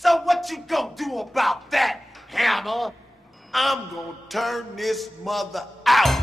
So what you gonna do about that, Hammer? I'm gonna turn this mother out.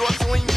your swing